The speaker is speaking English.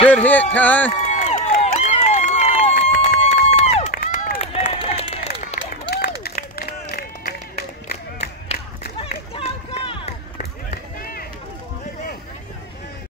Good hit, Kai.